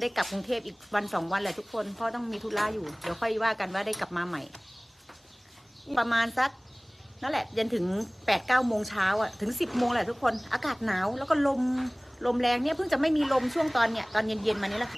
ได้กลับกรุงเทพอีกวันสองวันแหละทุกคนเพราะต้องมีธุระอยู่เดี๋ยวค่อยว่ากันว่าได้กลับมาใหม่ ประมาณสักนั่นแหละยันถึงแปดเก้าโมงเช้าอะถึงสิบโมงแหละทุกคนอากาศหนาวแล้วก็ลมลมแรงเนี่ยเพิ่งจะไม่มีลมช่วงตอนเนี่ยตอนเย็นๆมานี้แหละ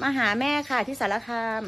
มาหาแม่ค่ะที่สารคาม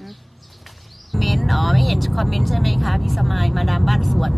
อืมเมนต์อ๋อไม่เห็นคอมเม นต์ใช่ไหมคะพี่สมายมาดามบ้านสวน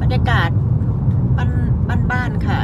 บรรยากาศบ้านบ้านบ้านค่ะ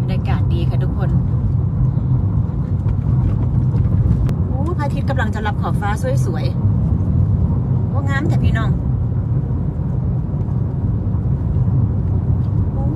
บรรยากาศดีค่ะทุกคนโอ้พระอาทิตย์กำลังจะรับขอบฟ้าสวยๆว่างามแต่พี่น้อง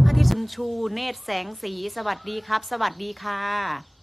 พระอาทิตย์ชุนชูเนตรแสงสี สวัสดีครับ สวัสดีค่ะ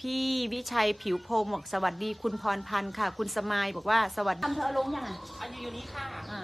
พี่วิชัยผิวพรมบอกสวัสดีคุณพรพันธ์ค่ะ คุณสมายบอกว่าสวัสดีทำเธอลงยังไงอันอยู่อยู่นี้ค่ะอ่า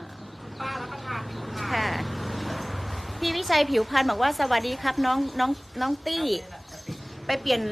ป้ารับประทานอยู่ค่ะค่ะ พี่วิชัยผิวพันธ์บอกว่าสวัสดีครับน้องน้องน้องตี้ ไปเปลี่ยน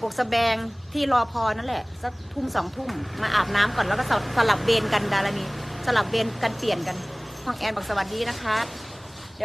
ปกสแบงที่รอพอนั่นแหละสักทุ่มสองทุ่มมาอาบน้ำก่อนแล้วก็สลับสลับเวรกันดารานีสลับเวรกันเปลี่ยนกันห้องแอนบอกสวัสดีนะคะเ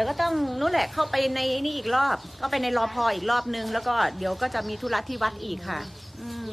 ดี๋ยวก็ต้องนู่นแหละเข้าไปในนี่อีกรอบ ก็ไปในรอพออีกรอบนึง แล้วก็เดี๋ยวก็จะมีธุระที่วัดอีกค่ะ อืม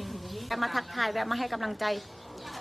แวะมาทักทายแวะมาให้กำลังใจ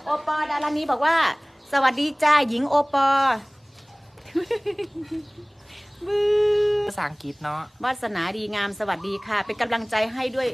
โอปอดารานีบอกว่า สวัสดีจ้าหญิงโอปอบื้อภาษาอังกฤษเนาะวาสนาดีงามสวัสดีค่ะ เป็นกำลังใจให้ด้วย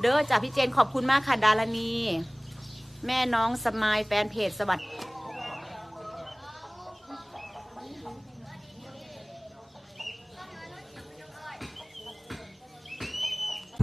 เด้อจากพี่เจนขอบคุณมากค่ะดารณีแม่น้องสมายแฟนเพจสวัสดี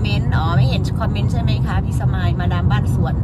เมนต์ อ๋อ ไม่เห็นคอมเมนต์ใช่ไหมคะ พี่สมายมาดามบ้านสวน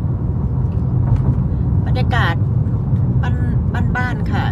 บรรยากาศบ้านบ้านบ้านค่ะ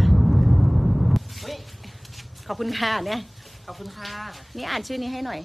เฮ้ยขอบคุณค่ะเนี่ย ขอบคุณค่ะ นี่อ่านชื่อนี้ให้หน่อย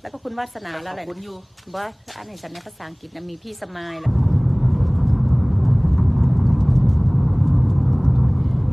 แล้วก็คุณวาสนาแล้วอะไรขอบคุณอยู่บอสอ่านให้ฉันในภาษาอังกฤษนะมีพี่สมายแล้ว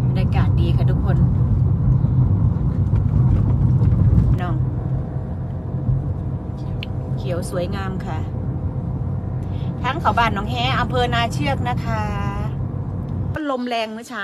บรรยากาศดีค่ะทุกคน น้อง เขียว สวยงามค่ะ ทั้งเขาบ้านหน้องแฮอำเภอนาเชือกนะคะลมแรงเมื่อเช้า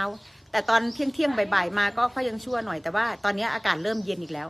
แต่ตอนเที่ยงเที่ยงบ่ายๆมาก็ค่อยยังชั่วหน่อยแต่ว่าตอนนี้อากาศเริ่มเย็นอีกแล้ว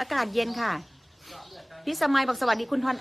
อากาศเย็นค่ะ พี่สมัยบอกสวัสดีคุณทอน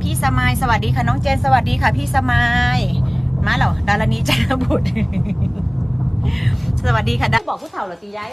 พี่สมัยสวัสดีค่ะน้องเจนสวัสดีค่ะ พี่สมัยมาเหรอดารณีจันทบุตรสวัสดีค่ะบอกผู้เฒ่าเหรอตีย้าย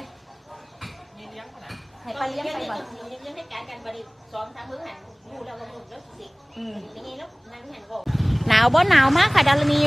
มีเลี้ยงขนาด ให้ปลาเลี้ยงไปบ่ยังให้การกันบริซ้อมทางมือหันดูเราลงแล้วสิอืมอย่างนี้แล้วนางหันบอกหนาวบ่หนาวมากค่ะดารณี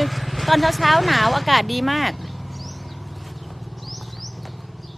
ตอนเช้าเช้าๆหนาวอากาศดีมาก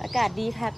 อากาศดีค่ะ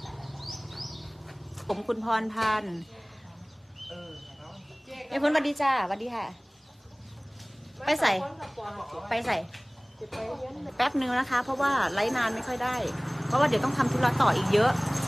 ผมคุณพรพันธ์เออเนาะเอ้ยคุณสวัสดีจ้าสวัสดีค่ะ ไปใส่ ไปใส่ แป๊บนึงนะคะ เพราะว่าไลฟ์นานไม่ค่อยได้ เพราะว่าเดี๋ยวต้องทำธุระต่ออีกเยอะนี่หรอกนะ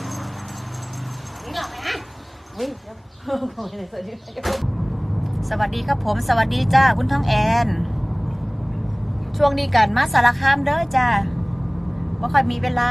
สวัสดีครับผม สวัสดีจ้าคุณท้องแอน ช่วงนี้กันมาสารคามเด้อจ้าว่าค่อยมีเวลา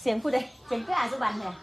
เสียงผู้ใดเสียงเพื่ออาสุบันเนี่ย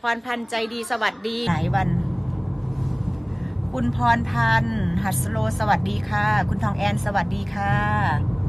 พรพันธ์ใจดีสวัสดีหลายวัน คุณพรพันธ์หัสโลสวัสดีค่ะ คุณทองแอนสวัสดีค่ะ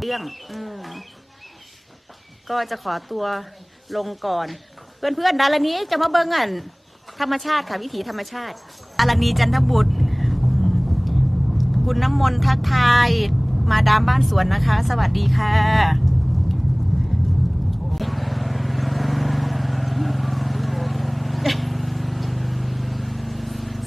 เรื่องอืมก็จะขอตัวลงก่อน เพื่อนๆดารณีจะมาเบิ้งอันธรรมชาติค่ะวิถีธรรมชาติดารณีจันทบุตรอืมคุณน้ำมนต์ทักทาย มาดามบ้านสวนนะคะ สวัสดีค่ะ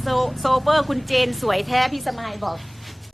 โซโซเฟอร์คุณเจนสวยแท้พี่สมายบอก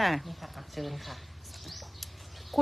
อะนี่ค่ะอะเชิญค่ะ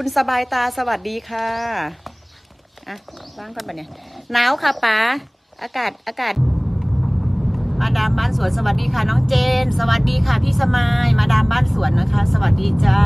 คุณสบายตาสวัสดีค่ะอะว่างก่อนปะเนี่ยหนาวค่ะป๋าอากาศอากาศ มาดามบ้านสวนสวัสดีค่ะ น้องเจน สวัสดีค่ะ พี่สมายมาดามบ้านสวนนะคะ สวัสดีจ้า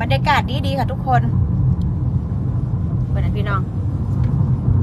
บรรยากาศดีดีค่ะทุกคนเป็นไงพี่น้อง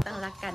ต้องรักกัน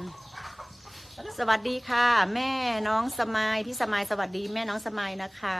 สวัสดีค่ะ แม่น้องสมายพี่สมายสวัสดี แม่น้องสมายนะคะ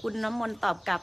คุณน้ำมนต์ตอบกลับ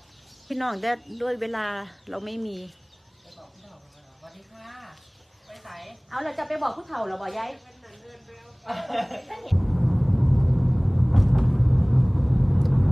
พี่น้องได้ด้วยเวลาเราไม่มี ไปบอกพี่ดอกมาสวัสดีค่ะ ไปใส่เอาเราจะไปบอกผู้เฒ่าเราบอกยาย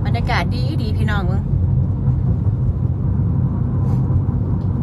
บรรยากาศดีดีพี่น้องมึง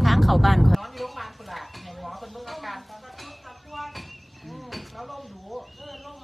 ทางเขาบ้านเขา นอนอยู่โรงพยาบาลคุณล่ะแห่งหมอคนเบิ่งอาการตอนอืมแล้วลมดูเออลม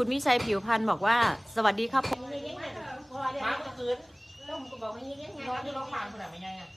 คุณวิชัยผิวพันธ์บอกว่า สวัสดีครับผมมีเลี้ยงไงพอเดี๋ยวมาเมื่อคืนล่มก็บอกให้มีเลี้ยงไงนอนอยู่โรงพยาบาลคุณล่ะไม่ไงอะ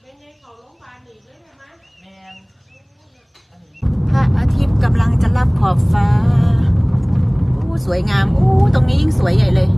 เป็นไงเขาโรงพยาบาลหนีเลยใช่ไหมแมนพระอาทิตย์กำลังจะรับขอบฟ้าอู้สวยงามอู้ตรงนี้ยิ่งสวยใหญ่เลย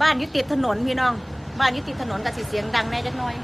บ้านยุติดถนนพี่น้อง บ้านยุติดถนนกับสิเสียงดังแน่จักน่อย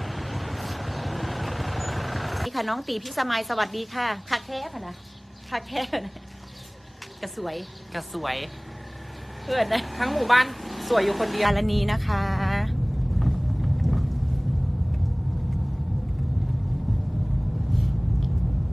ค่ะ น้องตีพี่สมัยสวัสดีค่ะคักแท้ค่ะนะคักแท้นะกระสวยกระสวย เพื่อนนะทั้งหมู่บ้านสวยอยู่คนเดียวกาลนีนะคะ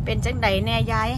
เป็นจังไดแน่ย้าย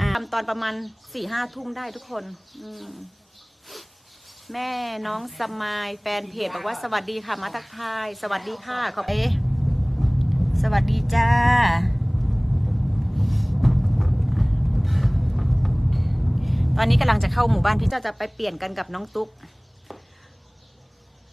อ่าทำตอนประมาณสี่ห้าทุ่มได้ทุกคน อืมแม่น้องสมายแฟนเพจบอกว่าสวัสดีค่ะมาทักทาย สวัสดีค่ะขอบเอสวัสดีจ้า ตอนนี้กำลังจะเข้าหมู่บ้านที่เจ้าจะไปเปลี่ยนกันกับน้องตุ๊ก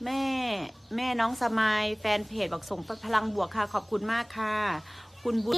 แม่แม่น้องสมายแฟนเพจบอกส่งพลังบวกค่ะ ขอบคุณมากค่ะ คุณบุญ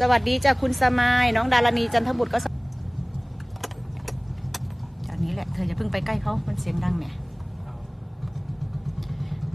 สวัสดีจ้ะคุณสมายน้องดารณีจันทบุตรก็สจากนี้แหละเธออย่าเพิ่งไปใกล้เขามันเสียงดังเนี่ย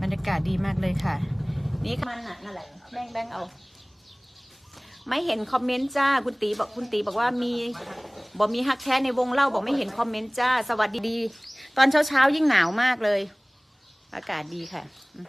บรรยากาศดีมากเลยค่ะ นี่ค่ะมันน่ะนั่นแหละแบ่งแบ่งเอา ไม่เห็นคอมเมนต์จ้า คุณตีบอกคุณตีบอกว่ามีบอกมีฮักแท้ในวงเล่าบอกไม่เห็นคอมเมนต์จ้า สวัสดีดี ตอนเช้าเช้าๆยิ่งหนาวมากเลย อากาศดีค่ะอืม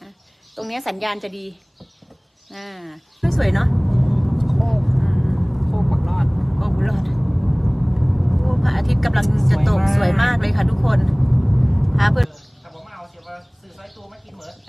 อะตรงเนี้ยสัญญาณจะดีอ่าสวยๆเนาะโคกอืมโคกปักรอดโอ้โหรอดโอ้พระอาทิตย์กำลังจะตกสสววยยมามากกเลยค่ะทุกคนพาเพื่อนแต่ผมมา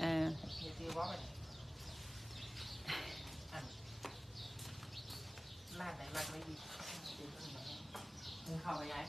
เออซอยตัวมากินเหมือนเออมีซื้อว่านไม่ดีมึงเข้าไปย้าย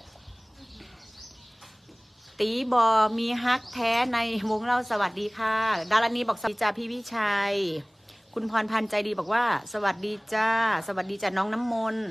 ตีบอมีฮักแท้ในวงเล่าสวัสดีค่ะ ดารณีบอกสวัสดีจ้าพี่วิชัย คุณพรพันธ์ใจดีบอกว่า สวัสดีจ้า สวัสดีจ้าน้องน้ำมนต์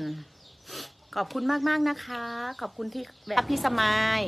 ขอบคุณมากมากๆนะคะ ขอบคุณที่แบบพี่สมาย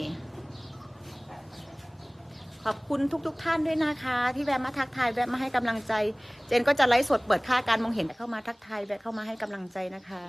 ขอบคุณทุกๆทท่านด้วยนะคะ ที่แวะมาทักทายแวะมาให้กำลังใจ เจนก็จะไลฟ์สดเปิดค่าการมองเห็นเข้ามาทักทายแวะเข้ามาให้กำลังใจนะคะ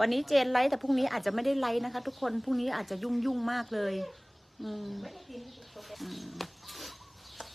วันนี้เจนไลฟ์แต่พรุ่งนี้อาจจะไม่ได้ไลฟ์นะคะ ทุกคนพรุ่งนี้อาจจะยุ่งยุ่งมากเลยอืมอืม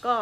ก็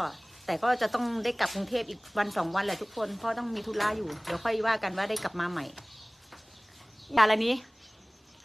แต่ก็จะต้องได้กลับกรุงเทพอีกวันสองวันแหละทุกคนเพราะต้องมีธุระอยู่เดี๋ยวค่อยว่ากันว่าได้กลับมาใหม่ดารานี้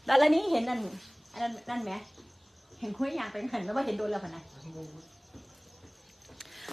ดารานี้เห็นนั่นอันนั้นนั่นไหม เห็นคุยยางไปหันแล้วว่าเห็นโดนแล้วพนะ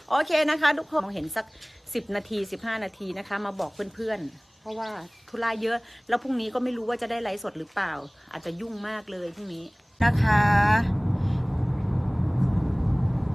โอเคนะคะ ทุกคนมองเห็นสักสิบนาทีสิบห้านาทีนะคะ มาบอกเพื่อนๆ เพราะว่าธุระเยอะ แล้วพรุ่งนี้ก็ไม่รู้ว่าจะได้ไลฟ์สดหรือเปล่า อาจจะยุ่งมากเลยพรุ่งนี้นะคะ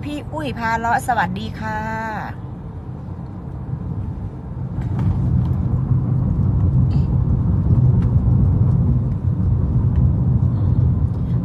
พี่อุ้ยพาเลาะสวัสดีค่ะ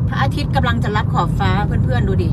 พระ อาทิตย์กำลังจะรับขอบฟ้าเพื่อนๆดูดิ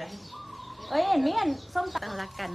ย้ายเอ้ยเห็นไหมเห็นส้มตังรักกัน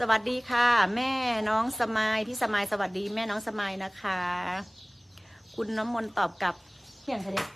สวัสดีค่ะ แม่น้องสมายพี่สมายสวัสดีแม่น้องสมายนะคะ คุณน้ำมนต์ตอบกลับเที่ยงคะเด็ก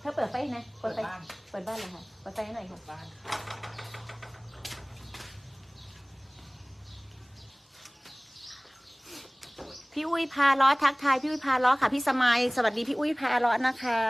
เธอเปิดไฟไหมเปิเปิดดไฟบ้านเปิดบ้านเลยค่ะเปิดไฟให้หน่อยค่ะ บ้าน พี่อุ้ยพาล้อทักทายพี่อุ้ยพาล้อค่ะพี่สมายสวัสดีพี่อุ้ยพาล้อนะคะ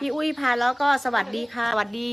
พี่อุ้ยพาล้อก็สวัสดีค่ะ สวัสดี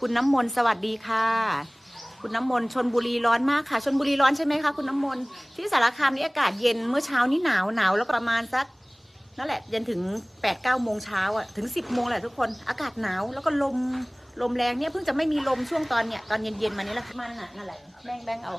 คุณน้ำมนต์สวัสดีค่ะ คุณน้ำมนต์ชนบุรีร้อนมากค่ะชนบุรีร้อนใช่ไหมคะคุณน้ำมนต์ที่สารคามนี่อากาศเย็นเมื่อเช้านี่หนาวหนาวแล้วประมาณสักนั่นแหละเย็นถึง8ปดเก้าโมงเช้าอะถึง 10บโมงแหละทุกคนอากาศหนาวแล้วก็ลมลมแรงเนี่ยเพิ่งจะไม่มีลมช่วงตอนเนี่ยตอนเย็นๆมานี้แหละมันน่ะนั่นแหละแบงแบงเอา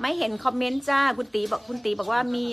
ไม่เห็นคอมเมนต์จ้า คุณตีบอกคุณตีบอกว่ามี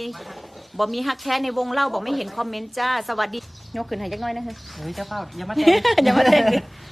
บอกมีฮักแท้ในวงเล่าบอกไม่เห็นคอมเมนต์จ้า สวัสดียกขึ้นให้จักหน้อยนะเฮ้ยเฮ้ยเจ้าเฝ้าอย่ามาแตงอย่ามาแตง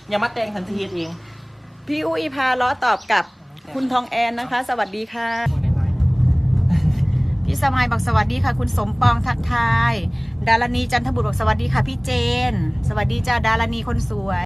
อย่ามาแตงทันทีเองพี่อุ้ยพาล้อตอบกับคุณทองแอนนะคะ สวัสดีค่ะ พี่สมัยบอกสวัสดีค่ะ คุณสมปองทักทาย ดารณีจันทบุตรบอกสวัสดีค่ะ พี่เจน สวัสดีจ้าดารณีคนสวย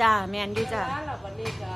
จ้าแมนอยูจ้าแล้ววันนี้ก็